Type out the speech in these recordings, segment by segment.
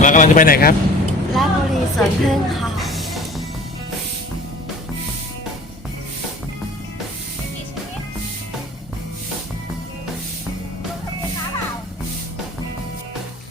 เรากำลังจะไปไหนครับราชบุรีสวนพึ่งค่ะ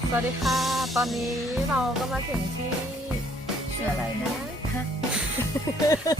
สวัสดีค่ะ ตอนนี้เราก็มาถึงที่ชื่ออะไรนะ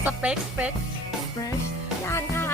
สเปคสเปคสเปคย่านค่ะ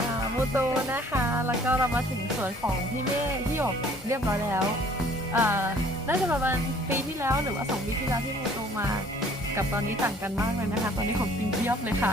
อ่ามูโตนะคะ แล้วก็เรามาถึงสวนของพี่เม่พี่หยกเรียบร้อยแล้วอ่า น่าจะประมาณปีที่แล้วหรือว่าสองปีที่แล้วที่มูโตมากับตอนนี้ต่างกันมากเลยนะคะ ตอนนี้ของจริงเทียบเลยค่ะ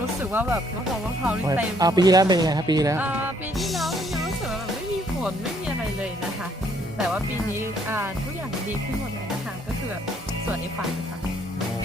รู้สึกว่าแบบมะพร้าวมะพร้าวนี่เต็มอ่าปีที่แล้วเป็นยังไงครับปีที่แล้วอ่าปีที่แล้วมันยังรู้สึกว่าแบบไม่มีฝนไม่มีอะไรเลยนะคะ แต่ว่าปีนี้อ่าทุกอย่างดีขึ้นหมดเลยนะคะก็คือแบบสวนในฝันค่ะ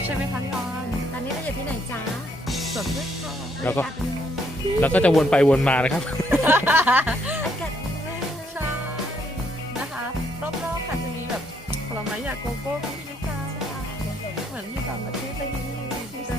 ใช่ไหมคะพี่ออนตอนนี้เราอยู่ที่ไหนจ๊ะสวนพืชค่ะแล้วก็แล้วก็จะวนไปวนมานะครับ รอบๆค่ะจะมีแบบผลไม้อยากโกโก้ก็มีนะคะเหมือนอยู่ต่างประเทศเลยใช่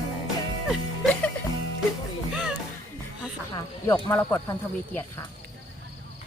ค่ะหยกมรกตพันธวีเกียรติค่ะ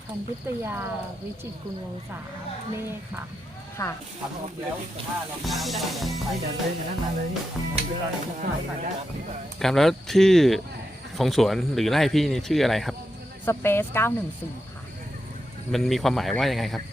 พันธิตยาวิจิตรกุลวงศาเมฆค่ะ ค่ะครับแล้วชื่อของสวนหรือไร่พี่นี่ชื่ออะไรครับ Space 914 ค่ะ มันมีความหมายว่ายังไงครับก็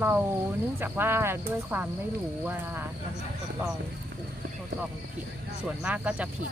เราเนื่องจากว่าด้วยความไม่รู้ว่าเราทดลองถูกทดลองผิดส่วนมากก็จะผิด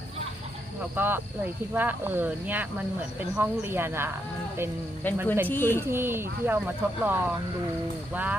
เราก็เลยคิดว่า เออเนี่ยมันเหมือนเป็นห้องเรียนอะ มันเป็นเป็นพื้นที่ที่ที่เอามาทดลองดูว่า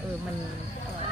เออมันออ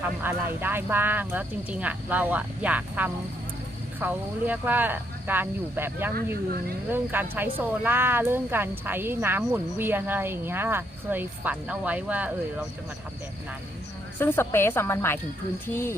ทำอะไรได้บ้างแล้วจริง ๆอะเราอะอยากทำ เขาเรียกว่าการอยู่แบบยั่งยืน เรื่องการใช้โซล่าเรื่องการใช้น้ำหมุนเวียนอะไรอย่างเงี้ยค่ะเคยฝันเอาไว้ว่าเออเราจะมาทำแบบนั้น ซึ่งสเปซมันหมายถึงพื้นที่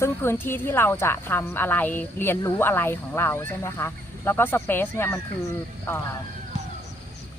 ซึ่งพื้นที่ที่เราจะทำอะไรเรียนรู้อะไรของเราใช่ไหมคะแล้วก็สเปซเนี่ยมันคือเอ่อ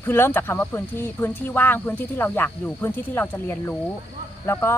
คือเริ่มจากคำว่าพื้นที่พื้นที่ว่างพื้นที่ที่เราอยากอยู่พื้นที่ที่เราจะเรียนรู้ แล้วก็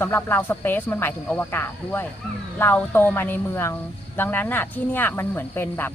สำหรับเราสเปซมันหมายถึงอวกาศด้วย เราโตมาในเมือง ดังนั้นน่ะที่เนี่ยมันเหมือนเป็นแบบ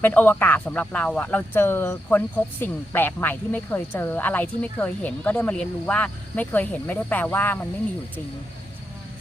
เป็นอวกาศสำหรับเราอะเราเจอค้นพบสิ่งแปลกใหม่ที่ไม่เคยเจออะไรที่ไม่เคยเห็น ก็ได้มาเรียนรู้ว่าไม่เคยเห็นไม่ได้แปลว่ามันไม่มีอยู่จริง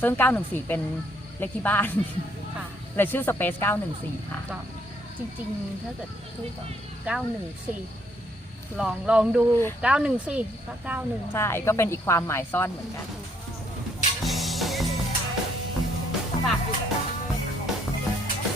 ซึ่ง 914 เป็นเลขที่บ้านค่ะเลยชื่อ Space 914 ค่ะก็จริงๆ ถ้าเกิดพูดแบบ914 ลองลองดู 914ก็91ใช่ก็เป็นอีกความหมายซ่อนเหมือนกัน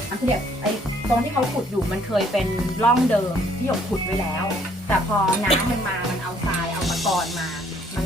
อันเดียวไอ้ตรงที่เขาขุดอยู่มันเคยเป็นร่องเดิมที่หยกขุดไว้แล้ว แต่พอน้ำมันมามันเอาทรายเอาตะกอนมา มัน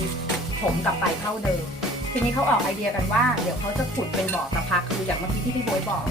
ถมกลับไปเท่าเดิม ทีนี้เขาออกไอเดียกันว่า เดี๋ยวเขาจะขุดเป็นบ่อตะพักคืออย่างเมื่อกี้ที่พี่บวยบอก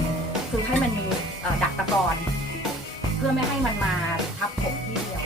คือให้มันมีเอ่อดักตะกอนเพื่อไม่ให้มันมาทับถมที่เดียว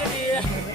ก็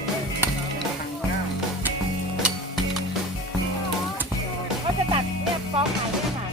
จะตัดเนี่ยฟองหายเนี่ยค่ะ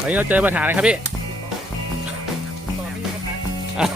ตอนนี้เราเจอปัญหาอะไรครับพี่อะ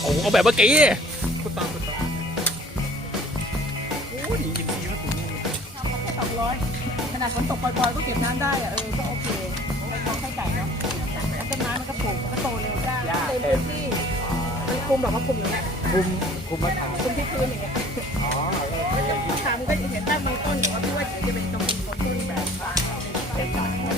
โอ้โหเอาแบบเมื่อกี้สองร้อยขนาดฝนตกปล่อยๆก็เก็บน้ำได้อะเออก็โอเคไม่ต้องเข้าใจเนาะแล้วต้นไม้มันก็ปลูกมันก็โตเร็วได้เต็มพื้นที่มัน คุมแบบว่าคุมอย่างเงี้ยคุมคุมมะขามคุมที่พื้นอย่างเงี้ยอ๋อมะขามมันก็จะเห็นได้บางต้นแต่ว่าพี่ว่าจะเป็นตรงต้น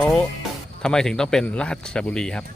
แล้วทำไมถึงต้องเป็นราชบุรีครับ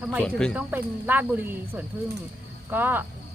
ทำไมสวนถึพึ่งง ต้องเป็นราชบุรีสวนพึ่ง ก็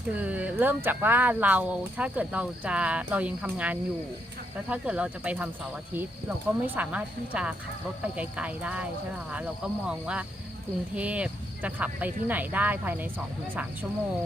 คือเริ่มจากว่าเราถ้าเกิดเราจะเรายังทำงานอยู่ แล้วถ้าเกิดเราจะไปทำเสาร์อาทิตย์ เราก็ไม่สามารถที่จะขับรถไปไกล ๆ ได้ใช่ไหมคะเราก็มองว่ากรุงเทพจะขับไปที่ไหนได้ภายใน 2-3 ชั่วโมง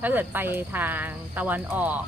ถ้าเกิดไปทางตะวันออก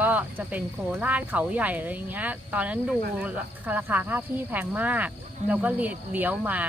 ก็จะเป็นโคราชเขาใหญ่อะไรอย่างเงี้ย ตอนนั้นดูราคาค่าที่แพงมาก เราก็เลี้ยวมา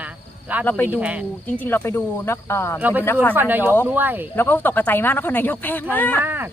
ลาดเราไปดูแทนจริง ๆ เราไปดูนักเอ่อเราไปดูนครนายกด้วย แล้วก็ตกใจมากนครนายกแพงแพงมากมาก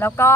แล้วก็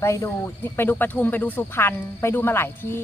ไปดูไปดูปทุมไปดูสุพรรณไปดูมาหลายที่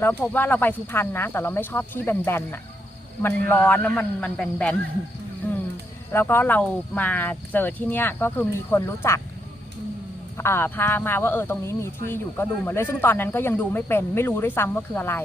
แล้วพบว่าเราไปสุพรรณนะ แต่เราไม่ชอบที่แบนๆอะ มันร้อนแล้วมันมันแบนๆอืมแล้วก็เรามาเจอที่เนี้ยก็คือมีคนรู้จักอ่า พามาว่าเออตรงนี้มีที่อยู่ก็ดูมาเลย ซึ่งตอนนั้นก็ยังดูไม่เป็น ไม่รู้ด้วยซ้ำว่าคืออะไร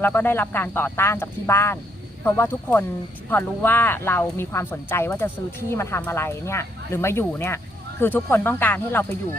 แล้วก็ได้รับการต่อต้านจากที่บ้าน เพราะว่าทุกคนพอรู้ว่าเรามีความสนใจว่าจะซื้อที่มาทำอะไรเนี่ยหรือมาอยู่เนี่ยคือทุกคนต้องการให้เราไปอยู่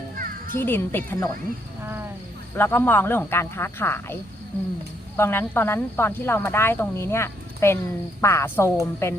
ที่ดินติดถนนใช่แล้วก็มองเรื่องของการค้าขายอืมตอนนั้นตอนนั้นตอนที่เรามาได้ตรงนี้เนี่ยเป็นป่าโทรมเป็น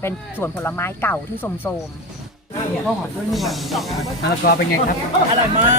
เป็นสวนผลไม้เก่าที่โทรม โทรมมะละกอเป็นไงครับ อร่อยมาก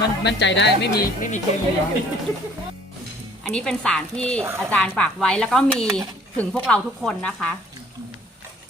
มันมั่นใจได้ไม่มีไม่มีเคมีอันนี้เป็นสารที่อาจารย์ฝากไว้แล้วก็มีถึงพวกเราทุกคนนะคะ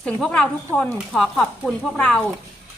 ถึงพวกเราทุกคนขอขอบคุณพวกเรา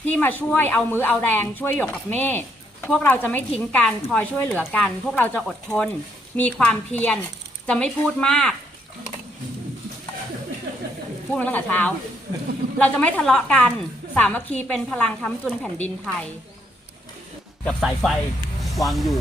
ที่มาช่วยเอามือเอาแรงช่วยหยกกับเม่พวกเราจะไม่ทิ้งกันคอยช่วยเหลือกัน พวกเราจะอดทน มีความเพียรจะไม่พูดมาก พูดมาตั้งแต่เช้า เราจะไม่ทะเลาะกัน สามัคคีเป็นพลังค้ำจุนแผ่นดินไทย กับสายไฟวางอยู่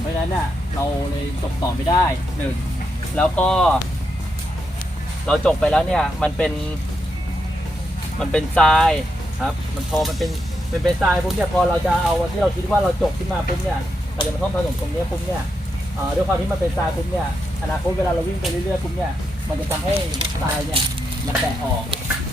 เพราะฉะนั้นน่ะเราเลยจบต่อไม่ได้หนึ่งแล้วก็ เราจบไปแล้วเนี่ยมันเป็น มันเป็นทรายครับ มันพอมันเป็นเป็นเป็นทรายปุ๊บเนี่ยพอเราจะเอาที่เราคิดว่าเราจบขึ้นมาปุ๊บเนี่ยเราจะมาท่องถนนตรงเนี้ยปุ๊บเนี่ยเอ่อด้วยความที่มันเป็นทรายปุ๊บเนี่ยอนาคตเวลาเราวิ่งไปเรื่อยๆปุ๊บเนี่ยมันจะทำให้ทรายเนี่ยมันแตกออก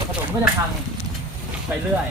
ถนนก็จะพังไปเรื่อย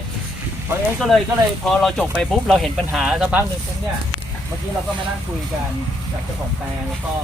เพราะฉะนั้นก็เลยก็เลยพอเราจบไปปุ๊บเราเห็นปัญหาสักพักหนึ่งปุ๊บเนี่ยเมื่อกี้เราก็มานั่งคุยกันกับเจ้าของแปลงแล้วก็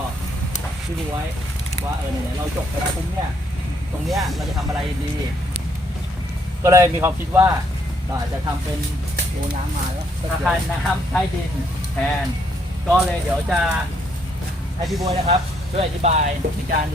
พี่ดูไว้ว่าเออเนี่ยเราจบไปแล้วปุ๊บเนี่ย ตรงเนี้ยเราจะทำอะไรดี ก็เลยมีความคิดว่าเราอาจจะทำเป็นโยน้ำมาแล้วอาคารน้ำใต้ดินแทน ก็เลยเดี๋ยวจะให้พี่บวยนะครับช่วยอธิบายวิธีการ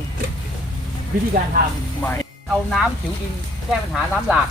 วิธีการทำ เอาน้ำผิวดิน แก้ปัญหาน้ำหลาก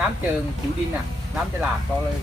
น้ำเจิงผิวดินน่ะ น้ำจะหลากเราเลย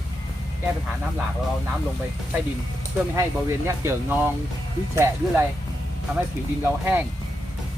แก้ปัญหาน้ำหลากเราเอาน้ำลงไปใต้ดิน เพื่อไม่ให้บริเวณเนี้ยเจิงนองหรือแฉะหรืออะไรทำให้ผิวดินเราแห้ง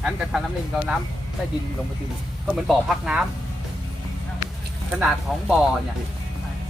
งั้นการทำน้ำเล่นเราน้ำใต้ดินลงไปดินก็เหมือนบ่อพักน้ำขนาดของบ่อเนี่ย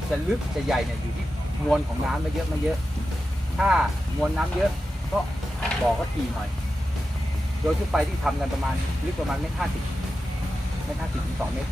จะลึกจะใหญ่เนี่ยอยู่ที่มวลของน้ำมาเยอะมาเยอะ ถ้ามวลน้ำเยอะก็บ่อก็ถี่หน่อย โดยทั่วไปที่ทำกันประมาณลึกประมาณเมตรห้าสิบ เมตรห้าสิบถึงสองเมตร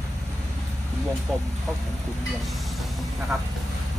วงกลมเข้าถึงศูนวงนะครับ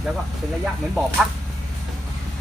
แล้วก็เป็นระยะเหมือนบ่อพัก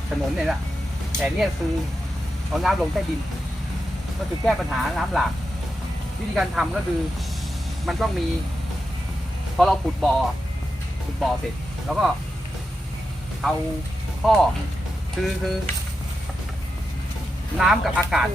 ถนนเนี่ยแหละแต่เนี่ยคือเอาน้ำลงใต้ดิน ก็คือแก้ปัญหาน้ำหลากวิธีการทำก็คือ มันต้องมี พอเราขุดบ่อขุดบ่อเสร็จ แล้วก็ เอาท่อคือคือ น้ำกับอากาศ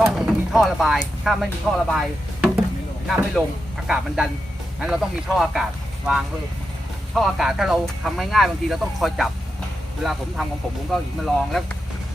ต้องมีท่อระบาย ถ้าไม่มีท่อระบาย น้ำไม่ลงอากาศมันดันนั้นเราต้องมีท่ออากาศวางเพิ่มท่ออากาศถ้าเราทำง่ายๆบางทีเราต้องคอยจับ เวลาผมทำของผมผมก็เอาหินมาลองแล้ว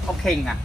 เขาเข่งอะ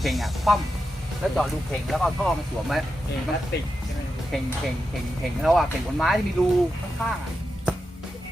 เข่งอะคว่ำแล้วเจาะรูเข่งแล้วก็เอาท่อมาสวมไว้เองพลาสติกใช่ไหมเข่งเข่งเข่งเข่งแล้วอะเข่งผลไม้ที่มีรูข้างๆอะ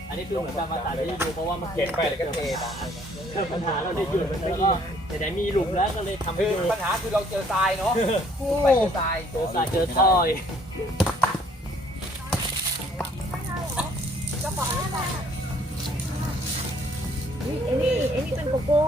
อันนี้คือเหมือนการมาตัดให้ดูเพราะว่ามันเก็บไปแล้วก็เทเกิดปัญหาเราเลยหยุดแล้วก็ไหนๆมีหลุมแล้วก็เลยทำให้คือดูปัญหาคือเราเจอทรายเนาะไปเจอทรายเจอสายเจอท่อย เอ็นี่เอ็นี่เป็นโกโก้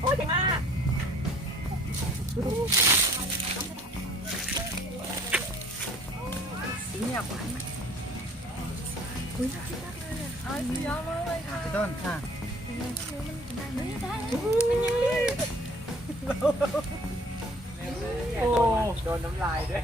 โอ้ยเจ๋งมากเลยค่ะต้นค่ะโอ้โดนน้ำลายด้วย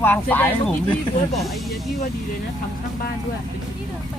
ดูเขาวางฝายให้ผมดิพี่เบิร์ดบอกไอเดียที่ว่าดีเลยนะทำข้างบ้านด้วยเป็นที่เดินไป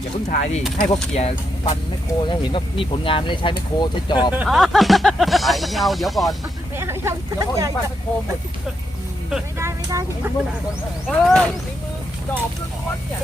อย่าเพิ่งถ่ายดิ ให้พวกเกียร์ฟันแมคโครจะเห็นว่านี่ผลงานไม่ได้ใช้แมคโครใช้จอบถ่ายไม่เอาเดี๋ยวก่อน ไม่เอาทำเดี๋ยวเขาเห็นฟันแมคโครหมดไม่ได้ไม่ได้เออฝีมือจอบเครื่องคดเนี่ย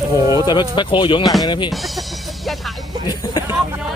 โอ้โห แต่แบ็คโคอยู่ข้างหลังเลยนะพี่ อย่าถ่ายดิเข้าไปเข้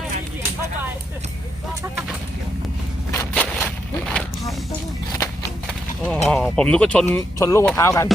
อ๋อผมนึกว่าชนชนลูกมะพร้าวกัน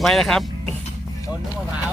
ไม่นะครับต้นนุ่มมะพร้าว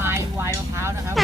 วายวายมะพร้าวนะครับ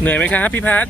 เหนื่อยไหมครับพี่พัท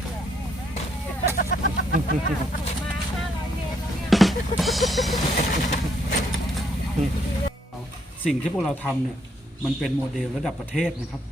สิ่งที่พวกเราทำเนี่ย มันเป็นโมเดลระดับประเทศนะครับ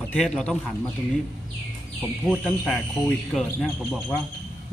ประเทศเราต้องหันมาตรงนี้ ผมพูดตั้งแต่โควิดเกิดเนี่ยผมบอกว่า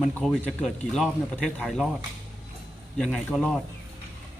มันโควิดจะเกิดกี่รอบเนี่ยประเทศไทยรอด ยังไงก็รอด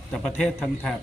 แต่ประเทศทางแถบ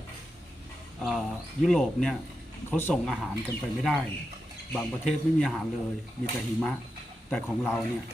ยุโรปเนี่ยเขาส่งอาหารกันไปไม่ได้ บางประเทศไม่มีอาหารเลย มีแต่หิมะ แต่ของเราเนี่ย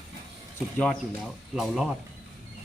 สุดยอดอยู่แล้ว เรารอด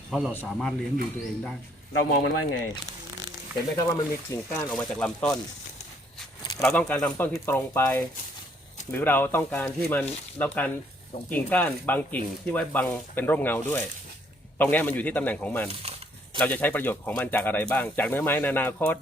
เพราะเราสามารถเลี้ยงดูตัวเองได้ เรามองมันว่าไง เห็นไหมครับว่ามันมีกิ่งก้านออกมาจากลำต้น เราต้องการลำต้นที่ตรงไป หรือเราต้องการที่มันเราการกิ่งก้านบางกิ่งที่ไว้บังเป็นร่มเงาด้วย ตรงเนี้ยมันอยู่ที่ตำแหน่งของมัน เราจะใช้ประโยชน์ของมันจากอะไรบ้าง จากเนื้อไม้ในอนาคต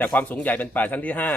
จากความสูงใหญ่เป็นป่าชั้นที่ห้า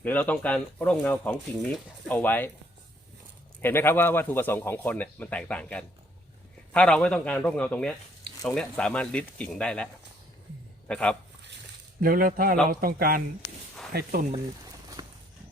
หรือเราต้องการร่มเงาของกิ่งนี้เอาไว้ เห็นไหมครับว่าวัตถุประสงค์ของคนเนี่ยมันแตกต่างกัน ถ้าเราไม่ต้องการร่มเงาตรงเนี้ย ตรงเนี้ยสามารถลิดกิ่งได้แล้วนะครับ แล้วแล้วถ้าเราเราต้องการให้ต้นมัน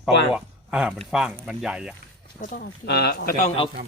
โตกว้างอะ อ่ามันฟ้างมันใหญ่อะ ก็ต้องเอากิ่งอ่าก็ต้องเอาจะท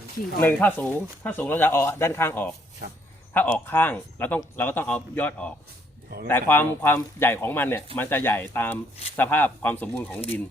หนึ่งถ้าสูง ถ้าสูงเราจะเอาด้านข้างออกครับ ถ้าออกข้างเราต้องเราก็ต้องเอายอดออกำแต่ความความใหญ่ของมันเนี่ยมันจะใหญ่ตามสภาพความสมบูรณ์ของดิน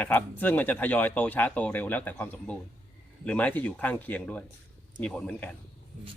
นะครับ ซึ่งมันจะทยอยโตช้าโตเร็วแล้วแต่ความสมบูรณ์ หรือไม้ที่อยู่ข้างเคียงด้วย มีผลเหมือนกัน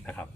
นะครับ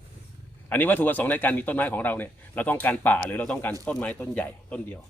อันนี้วัตถุประสงค์ในการมีต้นไม้ของเราเนี่ยเราต้องการป่าหรือเราต้องการต้นไม้ต้นใหญ่ต้นเดียว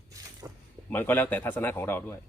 มันก็แล้วแต่ทัศนะของเราด้วย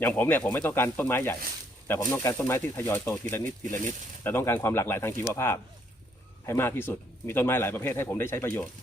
อย่างผมเนี่ยผมไม่ต้องการต้นไม้ใหญ่ แต่ผมต้องการต้นไม้ที่ทยอยโตทีละนิดทีละนิด แต่ต้องการความหลากหลายทางชีวภาพ ให้มากที่สุด มีต้นไม้หลายประเภทให้ผมได้ใช้ประโยชน์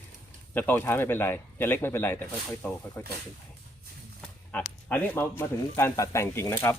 จะโตช้าไม่เป็นไร จะเล็กไม่เป็นไร แต่ค่อยๆโตค่อยๆโตขึ้นไปอะอันนี้มามาถึงการตัดแต่งกิ่งนะครับ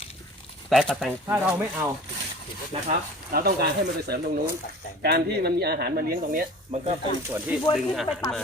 แต่ตัดแต่งถ้าเราไม่เอานะครับ เราต้องการให้มันไปเสริมตรงนู้น การที่มันมีอาหารมาเลี้ยงตรงเนี้ยมันก็เป็นส่วนที่ดึงอาหารมา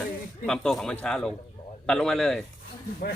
ความโตของมันช้าลง ตัดลงมาเลย ไม่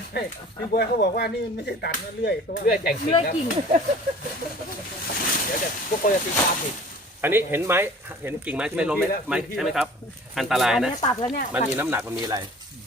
พี่บวยเขาบอกว่านี่มันไม่ใช่ตัดนะเลื่อยเพราะว่าเลื่อยแต่งกิ่งเลื่อยครับกิ่งเดี๋ยวจะพวกคนจะตีตามผิดอันนี้เห็นไม้เห็นกิ่งไม้ที่ไม่ล้มไหมไม้ใช่ไหมครับ อันตรายอันนะ นี้ตัดแล้วเนี่ยมันมีน้ำหนักมันมีอะไร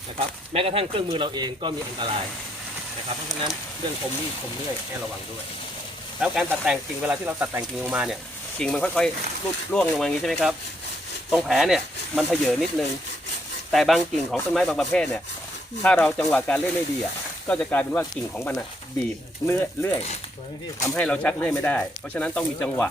นะครับแม้กระทั่งเครื่องมือเราเองก็มีอันตรายนะครับเพราะฉะนั้นเรื่องคมมีดคมเลื่อยให้ระวังด้วย แล้วการตัดแต่งกิ่งเวลาที่เราตัดแต่งกิ่งลงมาเนี่ยกิ่งมันค่อยๆรุดร่วงลงมาอย่างนี้ใช่ไหมครับ ตรงแผลเนี่ยมันเพเยอนิดนึง แต่บางกิ่งของต้นไม้บางประเภทเนี่ย ถ้าเราจังหวะการเลื่อยไม่ดีอะก็จะกลายเป็นว่ากิ่งของมันอะบีบเลื่อยเลื่อยทำให้เราชักเลื่อยไม่ได้ เพราะฉะนั้นต้องมีจังหวะ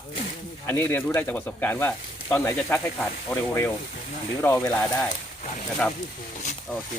อันนี้เรียนรู้ได้จากประสบการณ์ว่า ตอนไหนจะชักให้ขาดเร็วๆหรือรอเวลาได้นะครับโอเค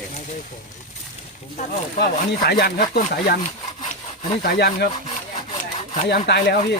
ก็บอกอันนี้สายยันครับต้นสายยัน อันนี้สายยันครับ สายยันตายแล้วพี่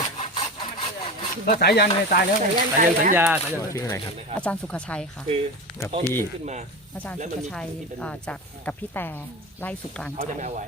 ก็สายันเลยตายแล้วสายันสัญญาสายันชื่ออะไรครับ อาจารย์สุขชัยค่ะคือกับต้นพี่ขึ้นมาอาจารย์สุขชัยเอ่อจากกับพี่แต่ไล่สุกลางเขาใจจะไม่เอาไว้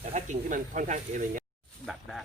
แต่ถ้ากิ่งที่มันค่อนข้างเอ็นอะไรเงี้ยดัดได้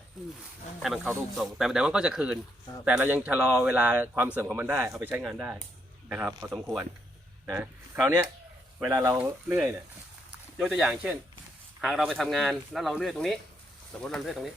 ให้มันเข้ารูปทรง แต่แต่มันก็จะคืน แต่เรายังชะลอเวลาความเสื่อมของมันได้ เอาไปใช้งานได้นะครับ พอสมควรนะคราวเนี้ยเวลาเราเลื่อยเนี่ยยกตัวอย่างเช่น หากเราไปทำงานแล้วเราเลื่อยตรงนี้ สมมติเราเลื่อยตรงนี้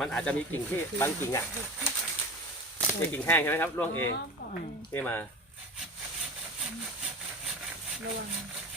มันอาจจะมีกิ่งที่บางกิ่งอะเป็ นกิ่งแห้งใช่ไหมครับร่วงเองนี่มา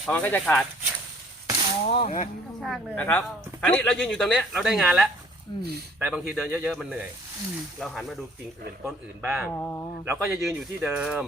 พอมันก็จะขาดอ๋อชากเลยนะครับอันนี้เรายืนอยู่ตรงเนี้ยเราได้งานแล้วอืมแต่บางทีเดินเยอะๆมันเหนื่อยอืมเราหันมาดูกิ่งอื่นต้นอื่นบ้างอ๋อเราก็จะยืนอยู่ที่เดิม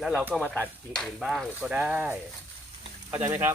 แล้วเราก็มาตัดกิ่งอื่นบ้างก็ได้ เข้าใจไหมครับ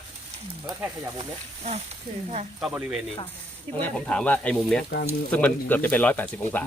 แล้วแค่ขยับมุมเนี้ยอะถือค่ะก็บริเวณนี้ ค่ะตรงนี้ผมถามว่าไอ้มุมเนี้ยซึ่งมันเกือบจะเป็นร้อยแปดสิบองศา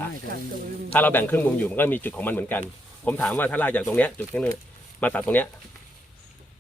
ถ้าเราแบ่งครึ่งมุมอยู่มันก็มีจุดของมันเหมือนกัน ผมถามว่าถ้าลากจากตรงเนี้ยจุดแค่นึงมาตัดตรงเนี้ย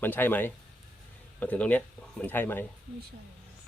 มันใช่ไหมมาถึงตรงเนี้ยมันใช่ไหม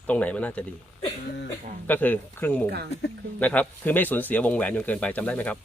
ตรงไหนมันน่าจะดี ก็คือครึ่งมุมนะครับ คือไม่สูญเสียวงแหวนจนเกินไปจำได้ไหมครับ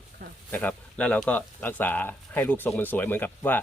นะครับ แล้วเราก็รักษาให้รูปทรงมันสวยเหมือนกับว่า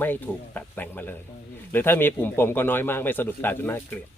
ไม่ถูกตัดแต่งมาเลย หรือถ้ามีปุ่มปมก็น้อยมากไม่สะดุดตาจนน่าเกลียด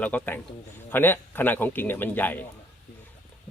แล้วก็แต่งคราวนี้ยขนาดของกิ่งเนี่ยมันใหญ่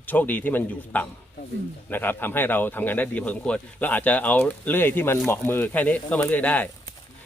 โชคดีที่มันอยู่ต่ำนะครับทำให้เราทำงานได้ดีพอสมควรเราอาจจะเอาเลื่อยที่มันเหมาะมือแค่นี้ก็มาเลื่อยได้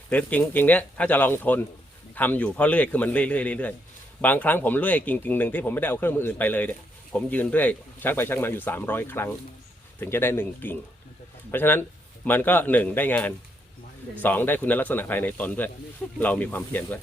หรือกิ่งกิ่งเนี้ยถ้าจะลองทนทำอยู่เพราะเลื่อยคือมันเรื่อยๆเรื่อยๆบางครั้งผมเลื่อยกิ่งกิ่งหนึ่งที่ผมไม่ได้เอาเครื่องมืออื่นไปเลยเนี่ยผมยืนเรื่อยชักไปชักมาอยู่ 300 ครั้ง ถึงจะได้หนึ่งกิ่ง เพราะฉะนั้นมันก็หนึ่งได้งานสองได้คุณลักษณะภายในตนด้วย เรามีความเพียรด้วย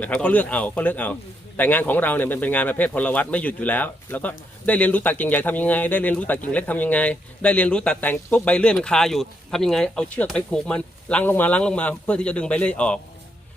นะครับก็เลือกเอาก็เลือกเอา แต่งานของเราเนี่ยมันเป็นงานประเภทพลวัตไม่หยุดอยู่แล้ว แล้วก็ได้เรียนรู้ตัดกิ่งใหญ่ทำยังไง ได้เรียนรู้ตัดกิ่งเล็กทำยังไง ได้เรียนรู้ตัดแต่งปุ๊บใบเลื่อยมันคาอยู่ทำยังไงเอาเชือกไปผูกมันล้างลงมาล้างลงมา เพื่อที่จะดึงใบเลื่อยออก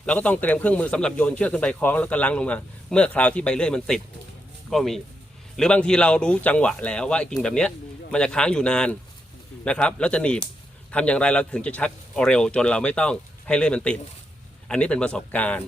เราก็ต้องเตรียมเครื่องมือสำหรับโยนเชือกขึ้นไปคล้องแล้วก็ล้างลงมา เมื่อคราวที่ใบเลื่อยมันติดก็มี หรือบางทีเรารู้จังหวะแล้วว่าไอ้กิ่งแบบเนี้ยมันจะค้างอยู่นานนะครับแล้วจะหนีบทำอย่างไรเราถึงจะชักเร็วจนเราไม่ต้องให้เลื่อยมันติด อันนี้เป็นประสบการณ์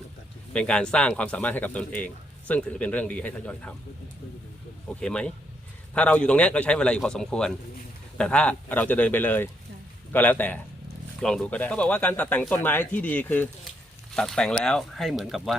เป็นการสร้างความสามารถให้กับตนเอง ซึ่งถือเป็นเรื่องดีให้ทยอยทำโอเคไหม ถ้าเราอยู่ตรงเนี้ยเราใช้เวลาอยู่พอสมควร แต่ถ้าเราจะเดินไปเลย ก็แล้วแต่ลองดูก็ได้เขาบอกว่าการตัดแต่งต้นไม้ที่ดีคือ ตัดแต่งแล้วให้เหมือนกับว่า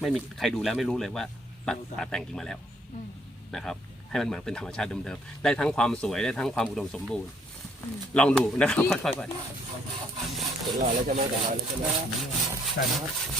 ไม่มีใครดูแล้วไม่รู้เลยว่า ตัดตัดแต่งกิ่งมาแล้วนะครับ ให้มันเหมือนเป็นธรรมชาติเดิมๆได้ทั้งความสวยได้ทั้งความอุดมสมบูรณ์ลองดูนะครับค่อยๆไปเห็นรอยแล้วจะไม่เห็นรอยแล้วจะ ไม่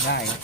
ได้ครับ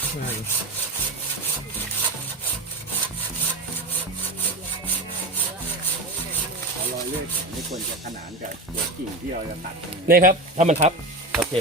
รอยเลือดไม่ควรจะขนานกับตัวกิ่งที่เราจะตัดนี่ครับ ถ้ามันทับ โอเค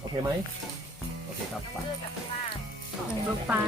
โอเคไหมโอเคครับไปลูกปลา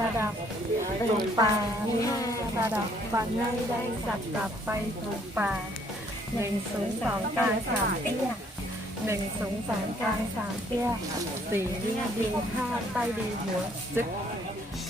ระดับลูกปลาระดับฟังให้ได้สัตว์กลับไปถูกป่าหนึ่งสูงสองกาสามเตี้ย หนึ่งสงสองกลางสามเตี้ยสี่เรียดีห้าใต้ดีหัวจึ๊ก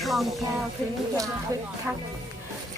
คล่องแคล่วถึงแขนคึกคัก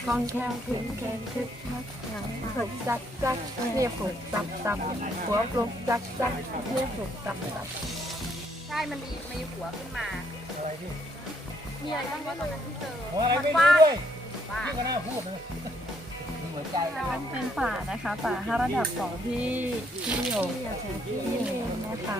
คล่องแคล่วถึงแขนคึกคักฝึกจักจักเรียบฝึกจับจับหัวปลุกจักจักเรียบฝึกจับจับใช่มันมีมีหัวขึ้นมามีอะไรบ้างว่าตอนนั้นที่เจออะไรไม่รู้ด้วยนี่ก็น่าพูดนะ เป็นป่านะคะ ป่าห้าระดับของพี่พี่โยที่นะคะ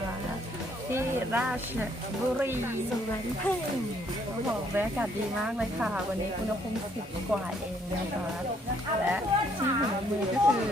ที่ราชบุรีสุรินทร์โอ้โหบรรยากาศดีมากเลยค่ะ วันนี้อุณหภูมิสิบกว่าเองนะคะและที่อยู่ในมือก็คือ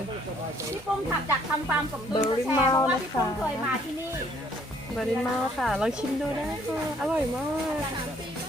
พี่ปุ้มถัดจากทำฟาร์มสมดุลเบอร์รี่แชร์เพราะว่าพี่ปุ้มเคยมาที่นี่บริมาค่ะลองชิมดูได้ค่ะ อร่อยมาก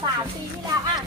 สามปีที่แล้วอะ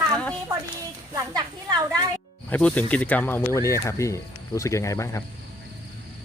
สามปีพอดีหลังจากที่เราได้ ให้พูดถึงกิจกรรมเอามือวันนี้ครับพี่รู้สึกยังไงบ้างครับ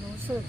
รู้สึก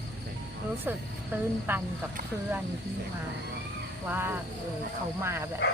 รู้สึกตื้นตันกับเพื่อนที่มา ว่าเออเขามาแบบ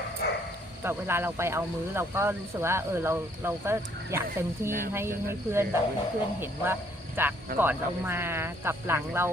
แบบเวลาเราไปเอามื้อเราก็รู้สึกว่า เออเราเราก็อยากเต็มที่ให้ให้เพื่อนแบบให้เพื่อนเห็นว่าจากก่อนเรามากับหลังเรา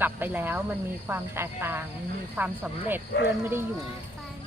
กลับไปแล้วมันมีความแตกต่างมีความสำเร็จเพื่อนไม่ได้อยู่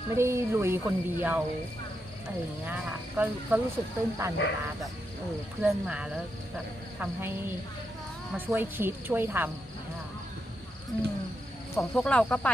ไม่ได้ลุยคนเดียว อะไรอย่างเงี้ยค่ะก็ก็รู้สึกตื้นตันเวลาแบบเออเพื่อนมาแล้วแบบทำให้มาช่วยคิดช่วยทำนะคะอืมของพวกเราก็ไป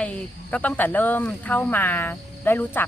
ก็ตั้งแต่เริ่มเข้ามาได้รู้จัก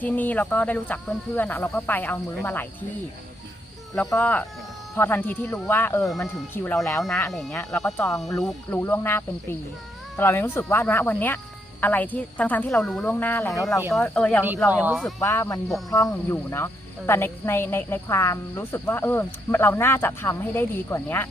ที่นี่แล้วก็ได้รู้จักเพื่อนๆอะเราก็ไปเอามื้อมาหลายที่ แล้วก็พอทันทีที่รู้ว่าเออมันถึงคิวเราแล้วนะอะไรเงี้ยเราก็จองรู้รู้ล่วงหน้าเป็นปีแต่เรายังรู้สึกว่าณวันเนี้ย อะไรที่ทั้งทั้งๆที่เรารู้ล่วงหน้าแล้ว เราก็เออยังดีพอ เรายังรู้สึกว่ามันบกพร่องอยู่เนาะแต่ในในในในความรู้สึกว่าเออเราน่าจะทำให้ได้ดีกว่าเนี้ย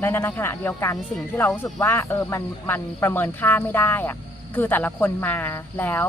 ในในขณะเดียวกันสิ่งที่เรารู้สึกว่าเออมันมันประเมินค่าไม่ได้อะคือแต่ละคนมาแล้ว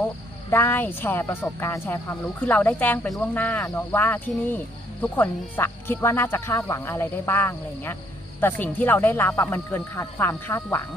ได้แชร์ประสบการณ์แชร์ความรู้คือเราได้แจ้งไปล่วงหน้าเนาะว่าที่นี่ทุกคนจะคิดว่าน่าจะคาดหวังอะไรได้บ้างอะไรเงี้ย แต่สิ่งที่เราได้รับอะมันเกินคาดความคาดหวัง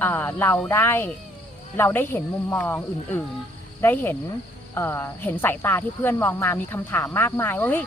เอ่อเราได้ เราได้เห็นมุมมองอื่นๆ ได้เห็นเเห็นสายตาที่เพื่อนมองมามีคำถามมากมายว่าเฮ้ย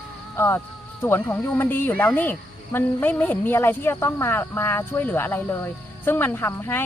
สวนของยูมันดีอยู่แล้วนี่ มันไม่ไม่เห็นมีอะไรที่จะต้องมามาช่วยเหลืออะไรเลย ซึ่งมันทำให้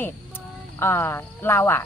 เเราอะ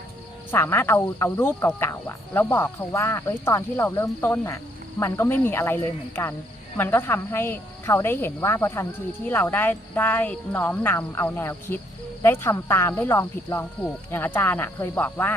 สามารถเอาเอารูปเก่าๆอะแล้วบอกเขาว่าเอ้ยตอนที่เราเริ่มต้นอะมันก็ไม่มีอะไรเลยเหมือนกัน มันก็ทำให้เขาได้เห็นว่าพอทันทีที่เราได้ได้น้อมนำเอาแนวคิด ได้ทำตามได้ลองผิดลองถูก อย่างอาจารย์อะเคยบอกว่า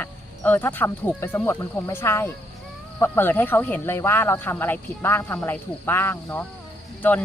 เออถ้าทำถูกไปสมหมดมันคงไม่ใช่ เปิดให้เขาเห็นเลยว่าเราทำอะไรผิดบ้างทำอะไรถูกบ้างเนาะจน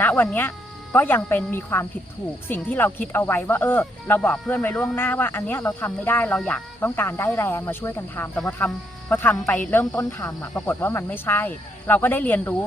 ณวันเนี้ยก็ยังเป็นมีความผิดถูกสิ่งที่เราคิดเอาไว้ว่า เออ เราบอกเพื่อนไว้ล่วงหน้าว่า อันเนี้ยเราทำไม่ได้เราอยากต้องการได้แรงมาช่วยกันทำแต่พอทำพอทำไปเริ่มต้นทำอะปรากฏว่ามันไม่ใช่ เราก็ได้เรียนรู้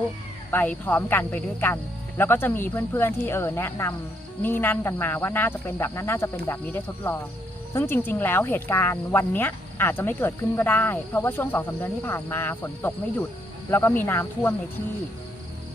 ไปพร้อมกันไปด้วยกัน แล้วก็จะมีเพื่อนๆที่เออแนะนำนี่นั่นกันมาว่าน่าจะเป็นแบบนั้นน่าจะเป็นแบบนี้ได้ทดลอง ซึ่งจริง ๆ แล้วเหตุการณ์วันเนี้ยอาจจะไม่เกิดขึ้นก็ได้ เพราะว่าช่วงสองสาเดือนที่ผ่านมาฝนตกไม่หยุด แล้วก็มีน้ำท่วมในที่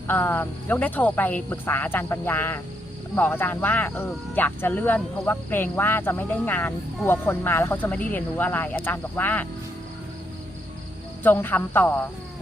เออยกได้โทรไปปรึกษาอาจารย์ปัญญา บอกอาจารย์ว่าเอออยากจะเลื่อน เพราะว่าเกรงว่าจะไม่ได้งานกลัวคนมาแล้วเขาจะไม่ได้เรียนรู้อะไร อาจารย์บอกว่า จงทำต่อ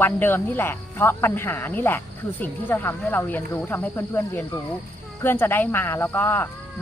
วันเดิมนี่แหละ เพราะปัญหานี่แหละ คือสิ่งที่จะทำให้เราเรียนรู้ทำให้เพื่อนๆเรียนรู้ เพื่อนจะได้มาแล้วก็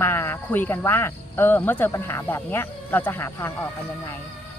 มาคุยกันว่า เออ เมื่อเจอปัญหาแบบเนี้ยเราจะหาทางออกกันยังไง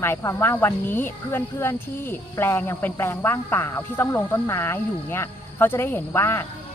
หมายความว่าวันนี้เพื่อนๆที่แปลงยังเป็นแปลงว่างเปล่าที่ต้องลงต้นไม้อยู่เนี่ยเขาจะได้เห็นว่า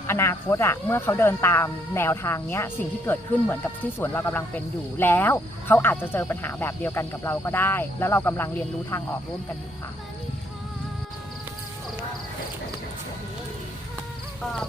อนาคตอะเมื่อเขาเดินตามแนวทางเนี้ยสิ่งที่เกิดขึ้นเหมือนกับที่สวนเรากำลังเป็นอยู่แล้ว เขาอาจจะเจอปัญหาแบบเดียวกันกับเราก็ได้ แล้วเรากำลังเรียนรู้ทางออกร่วมกันอยู่ค่ะ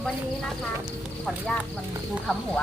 วันนี้นะคะขออนุญาตมันดูคำหัว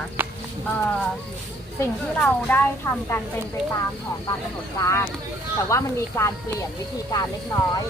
สิ่งที่เราได้ทำกันเป็นไปตามของตามกำหนดการ แต่ว่ามันมีการเปลี่ยนวิธีการเล็กน้อย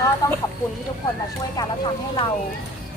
ก็ต้องขอบคุณที่ทุกคนมาช่วยกันแล้วทำให้เรา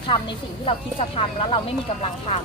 ทำในสิ่งที่เราคิดจะทำแล้วเราไม่มีกำลังทำ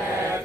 Yeah.